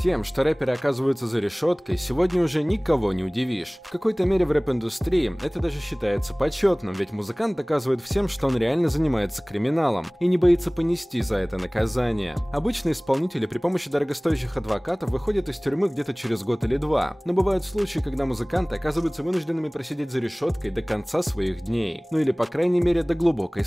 Тем, что рэперы оказываются за решеткой, сегодня уже никого не удивишь. В какой-то мере в рэп-индустрии это даже считается почетным, ведь музыкант доказывает всем, что он реально занимается криминалом и не боится понести за это наказание. Обычно исполнители при помощи дорогостоящих адвокатов выходят из тюрьмы где-то через год или два, но бывают случаи, когда музыканты оказываются вынужденными просидеть за решеткой до конца своих дней, ну или по крайней мере до глубокой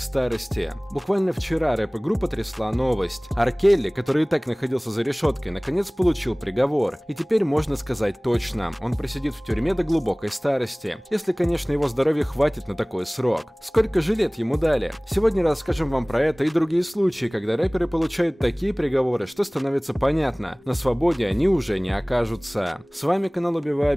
старости. Буквально вчера рэп-группа трясла новость. Аркелли, который и так находился за решеткой, наконец получил приговор, и теперь можно сказать точно, он просидит в тюрьме до глубокой старости, если, конечно, его здоровья хватит на такой срок. Сколько же лет ему дали? Сегодня расскажем вам про это и другие случаи, когда рэперы получают такие приговоры, что становится понятно, на свободе они уже не окажутся. С вами канал Убивая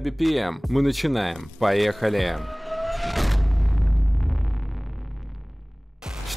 BPM. Мы начинаем. Поехали!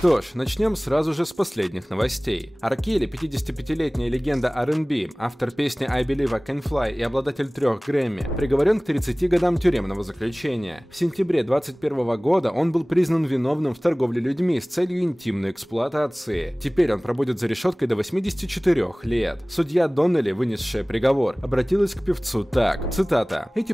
Что ж, начнем сразу же с последних новостей. Аркели, 55-летняя легенда R&B, автор песни I Believe I Can Fly и обладатель трех Грэмми, приговорен к 30 годам тюремного заключения. В сентябре 2021 года он был признан виновным в торговле людьми с целью интимной эксплуатации. Теперь он пробудет за решеткой до 84 лет. Судья Доннелли, вынесшая приговор, обратилась к певцу так, цитата, «Эти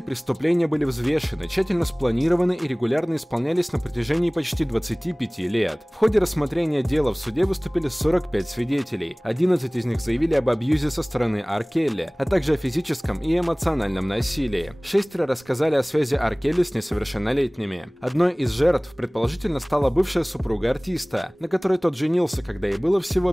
преступления были взвешены, тщательно спланированы и регулярно исполнялись на протяжении почти 25 лет. В ходе ходе рассмотрения дела в суде выступили 45 свидетелей. 11 из них заявили об абьюзе со стороны Аркелли, а также о физическом и эмоциональном насилии. Шестеро рассказали о связи Аркелли с несовершеннолетними. Одной из жертв предположительно стала бывшая супруга артиста, на которой тот женился, когда ей было всего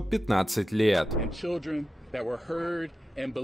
15 лет. And.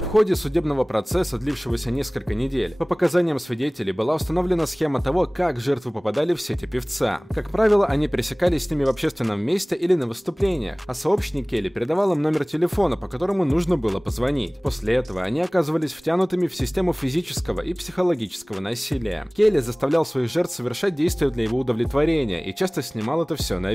В ходе судебного процесса, длившегося несколько недель, по показаниям свидетелей была установлена схема того, как жертвы попадали в сети певца. Как правило, они пересекались с ними в общественном месте или на выступлениях, а сообщник Келли передавал им номер телефона, по которому нужно было позвонить. После этого они оказывались втянутыми в систему физического и психологического насилия. Келли заставлял своих жертв совершать действия для его удовлетворения и часто снимал это все на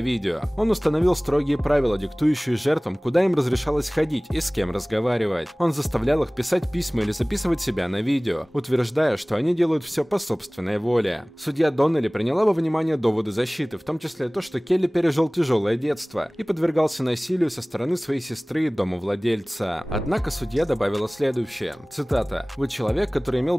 видео. Он установил строгие правила, диктующие жертвам, куда им разрешалось ходить и с кем разговаривать разговаривать. Он заставлял их писать письма или записывать себя на видео, утверждая, что они делают все по собственной воле. Судья Доннелли приняла во внимание доводы защиты, в том числе то, что Келли пережил тяжелое детство и подвергался насилию со стороны своей сестры и домовладельца. Однако судья добавила следующее, цитата, «Вы человек, который имел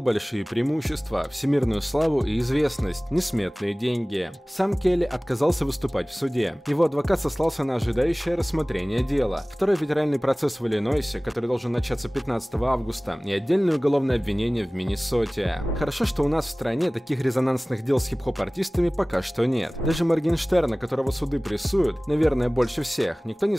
большие преимущества, всемирную славу и известность, несметные деньги». Сам Келли отказался выступать в суде. Его адвокат сослался на ожидающее рассмотрение дела. Второй федеральный процесс в Иллинойсе, который который должен начаться 15 августа, и отдельное уголовное обвинение в Миннесоте. Хорошо, что у нас в стране таких резонансных дел с хип-хоп артистами пока что нет. Даже Моргенштерна, которого суды прессуют, наверное, больше всех, никто не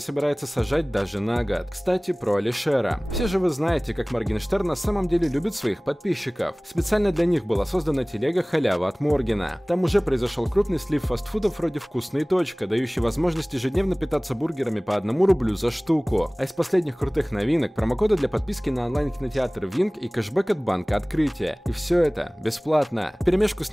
собирается сажать даже на год. Кстати, про Алишера. Все же вы знаете, как Моргенштерн на самом деле любит своих подписчиков. Специально для них была создана телега халява от Моргена. Там уже произошел крупный слив фастфудов вроде «Вкусно и точка», дающий возможность ежедневно питаться бургерами по одному рублю за штуку. А из последних крутых новинок промокоды для подписки на онлайн-кинотеатр Wink и кэшбэк от банка Открытие. И все это бесплатно. В перемешку с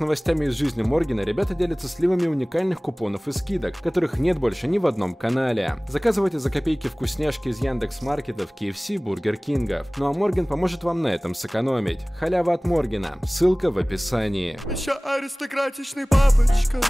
новостями из жизни Моргена ребята делятся сливами уникальных купонов и скидок, которых нет больше ни в одном канале. Заказывайте за копейки вкусняшки из Яндекс Маркетов, KFC, Бургер Кингов. Ну а Морген поможет вам на этом сэкономить. Халява от Моргена. Ссылка в описании. Еще аристократичный папочка.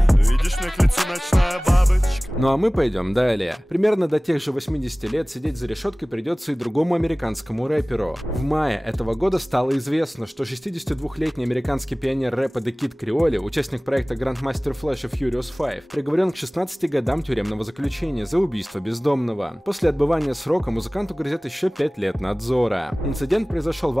Видишь, на лице ночная бабочка. Ну а мы пойдем далее. Примерно до тех же 80 лет сидеть за решеткой придется и другому американскому рэперу. В мае этого года стало известно, что 62-летний американский пионер рэпа The Kid Creole, участник проекта Grandmaster Flash и Furious 5, приговорен к 16 годам тюремного заключения за убийство бездомного. После отбывания срока музыканту грозят еще 5 лет надзора. Инцидент произошел в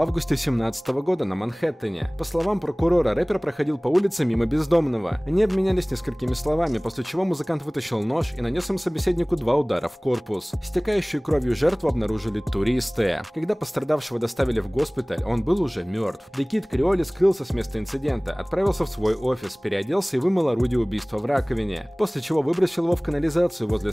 августе 2017 года на Манхэттене. По словам прокурора, рэпер проходил по улице мимо бездомного. Они обменялись несколькими словами, после чего музыкант вытащил нож и нанес им собеседнику два удара в корпус. Стекающую кровью жертву обнаружили туристы. Когда пострадавшего доставили в госпиталь, он был уже мертв. Декит Криоли скрылся с места инцидента, отправился в свой офис, переоделся и вымыл орудие убийства в раковине, после чего выбросил его в канализацию возле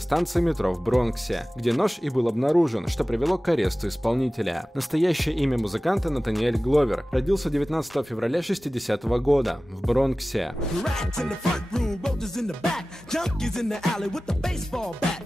станции метро в Бронксе, где нож и был обнаружен, что привело к аресту исполнителя. Настоящее имя музыканта Натаниэль Гловер родился 19 февраля 60 -го года в Бронксе.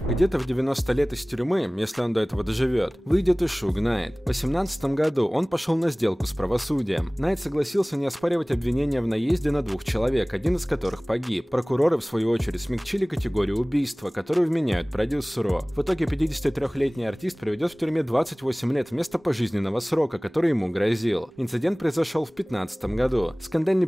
Где-то в 90 лет из тюрьмы, если он до этого доживет, выйдет и Шуг Найт. В 18 году он пошел на сделку с правосудием. Найт согласился не оспаривать обвинения в наезде на двух человек, один из которых погиб. Прокуроры, в свою очередь, смягчили категорию убийства, которую вменяют продюсеру. В итоге 53-летний артист проведет в тюрьме 28 лет вместо пожизненного срока, который ему грозил. Инцидент произошел в 15 году. Скандальный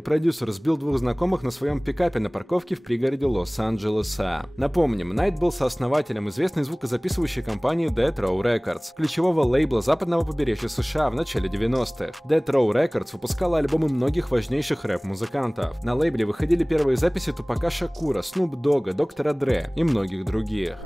продюсер сбил двух знакомых на своем пикапе на парковке в пригороде Лос-Анджелеса. Напомним, Найт был сооснователем основателем известной звукозаписывающей компании Death Row Records, ключевого лейбла западного побережья США в начале 90-х. Death Row Records выпускала альбомы многих важнейших рэп-музыкантов. На лейбле выходили первые записи Тупака Шакура, Снуп Дога, Доктора Дре и многих других.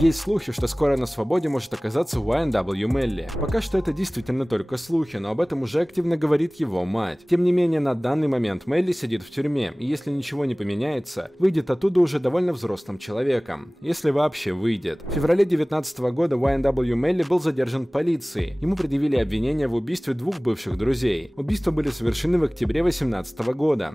Есть слухи, что скоро на свободе может оказаться YNW Мелли. Пока что это действительно только слухи, но об этом уже активно говорит его мать. Тем не менее, на данный момент Мелли сидит в тюрьме, и если ничего не поменяется, выйдет оттуда уже довольно взрослым человеком. Если вообще выйдет. В феврале 2019 года YNW Мелли был задержан полицией. Ему предъявили обвинения в убийстве двух бывших друзей. Убийства были совершены в октябре 2018 года.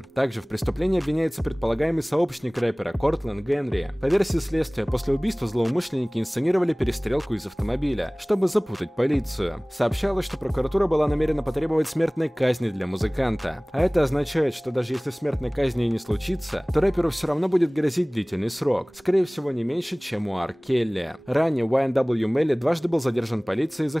Также в преступлении обвиняется предполагаемый сообщник рэпера Кортленд Генри. По версии следствия, после убийства злоумышленника злоумышленники инсценировали перестрелку из автомобиля, чтобы запутать полицию. Сообщалось, что прокуратура была намерена потребовать смертной казни для музыканта. А это означает, что даже если смертной казни и не случится, то рэперу все равно будет грозить длительный срок. Скорее всего, не меньше, чем у Ар Келли. Ранее YNW Melly дважды был задержан полицией за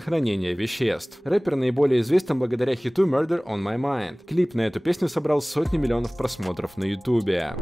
хранение веществ. Рэпер наиболее известен благодаря хиту Murder on My Mind. Клип на эту песню собрал сотни миллионов просмотров на ютубе.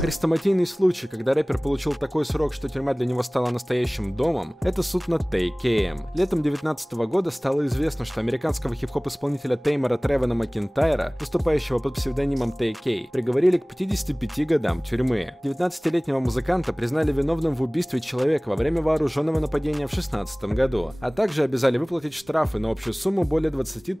Хрестоматийный случай, когда рэпер получил такой срок, что тюрьма для него стала настоящим домом, это суд над Тей Кеем. Летом 19 года стало известно, что американского хип-хоп исполнителя Теймора Тревена Макинтайра, выступающего под псевдонимом Тей Кей, приговорили к 55 годам тюрьмы. 19-летнего музыканта признали виновным в убийстве человека во время вооруженного нападения в 16 году, а также обязали выплатить штрафы на общую сумму более 20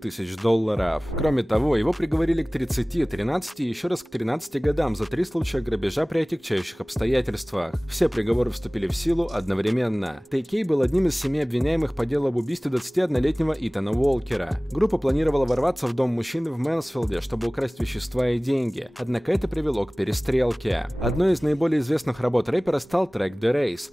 тысяч долларов. Кроме того, его приговорили к 30, 13 и еще раз к 13 годам за три случая грабежа при отягчающих обстоятельствах. Все приговоры вступили в силу одновременно. Тейкей был одним из семи обвиняемых по делу об убийстве 21-летнего Итана Уолкера. Группа планировала ворваться в дом мужчины в Мэнсфилде, чтобы украсть вещества и деньги, однако это привело к перестрелке. Одной из наиболее известных работ рэпера стал трек The Race,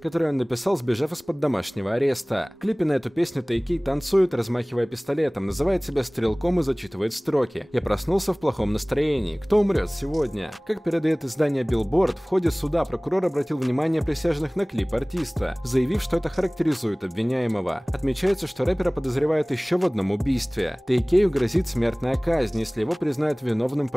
который он написал, сбежав из-под домашнего ареста. В клипе на эту песню Тейкей танцует, размахивая пистолетом, называет себя стрелком и зачитывает строки. «Я проснулся в плохом настроении. Кто умрет сегодня?» Как передает издание Billboard, в ходе суда прокурор обратил внимание присяжных на клип артиста, заявив, что это характеризует обвиняемого. Отмечается, что рэпера подозревают еще в одном убийстве. Тейкею грозит смертная казнь, если его признают виновным по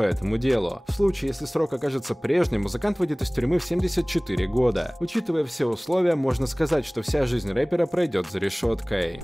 этому делу. В случае, если срок окажется прежним, музыкант выйдет из тюрьмы в 74 года. Учитывая все условия, можно сказать, что вся жизнь рэпера пройдет за решеткой.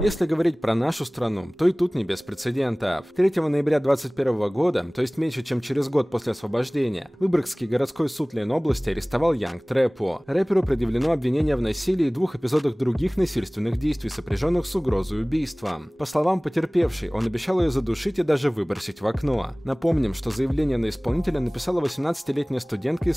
Если говорить про нашу страну, то и тут не без прецедента. 3 ноября 2021 года, то есть меньше чем через год после освобождения, Выборгский городской суд Ленобласти арестовал Янг Трэпу. Рэперу предъявлено обвинение в насилии и двух эпизодах других насильственных действий, сопряженных с угрозой убийства. По словам потерпевшей, он обещал ее задушить и даже выбросить в окно. Напомним, что заявление на исполнителя написала 18-летняя студентка из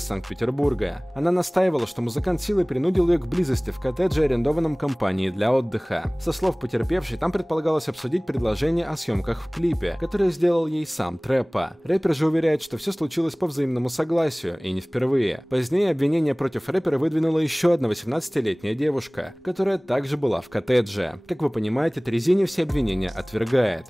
Санкт-Петербурга. Она настаивала, что музыкант силой принудил ее к близости в коттедже, арендованном компанией для отдыха. Со слов потерпевшей, там предполагалось обсудить предложение о съемках в клипе, которое сделал ей сам Трэпа. Рэпер же уверяет, что все случилось по взаимному согласию, и не впервые. Позднее обвинение против рэпера выдвинула еще одна 18-летняя девушка, которая также была в коттедже. Как вы понимаете, Трезини все обвинения отвергает.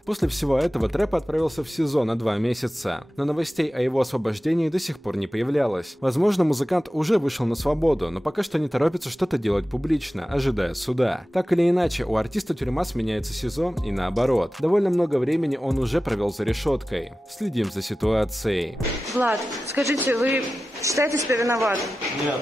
После всего этого Трэпа отправился в СИЗО на два месяца, но новостей о его освобождении до сих пор не появлялось. Возможно, музыкант уже вышел на свободу, но пока что не торопится что-то делать публично, ожидая суда. Так или иначе, у артиста тюрьма тюрьма сменяется СИЗО и наоборот. Довольно много времени он уже провел за решеткой. Следим за ситуацией. Влад, скажите, вы считаете себя виноватым? Нет.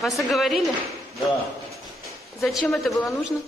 Вас оговорили? Да. Зачем это было нужно?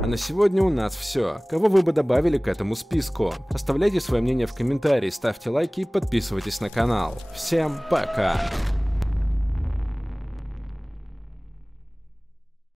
А на сегодня у нас все. Кого вы бы добавили к этому списку? Оставляйте свое мнение в комментарии, ставьте лайки и подписывайтесь на канал. Всем пока!